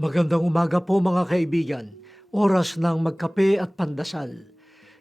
Magandang umaga po mga kaibigan. Oras ng magkape at pandasal.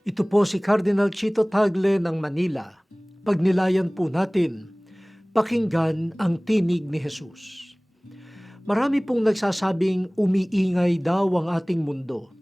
Ito po si Cardinal Chito Tagle ng Manila. Pagnilayan po natin, pakinggan ang tinig ni Jesus. Marami pong nagsasabing umiingay daw ang ating mundo.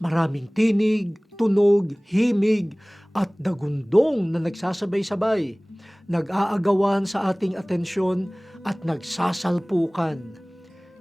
Maraming tinig, tunog, himig at dagundong na nagsasabay-sabay, nag-aagawan sa ating atensyon at nagsasalpukan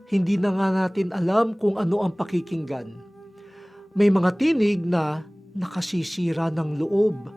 hindi na nga natin alam kung ano ang pakikinggan. May mga tinig na nakasisira ng loob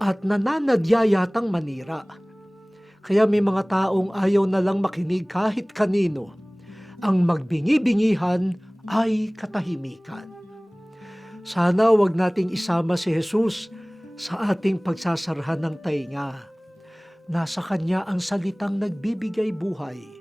at nananadya yatang manira. Kaya may mga taong ayaw na lang makinig kahit kanino. Ang magbingi-bingihan ay katahimikan. Sana wag nating isama si Jesus sa ating pagsasarhan ng tainga. Nasa Kanya ang salitang nagbibigay buhay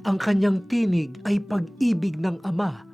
ang kanyang tinig ay pag-ibig ng Ama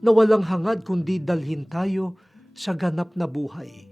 na walang hangad kundi dalhin tayo sa ganap na buhay.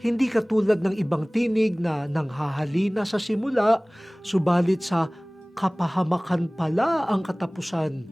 Hindi katulad ng ibang tinig na nanghahalina sa simula, subalit sa kapahamakan pala ang katapusan.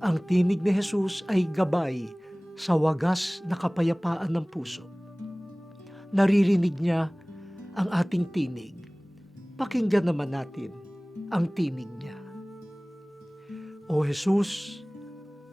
Ang tinig ni Jesus ay gabay sa wagas na kapayapaan ng puso. Naririnig niya ang ating tinig. Pakinggan naman natin ang tinig niya. O Jesus,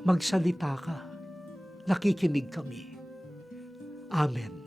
magsalita ka. Nakikinig kami. Amen.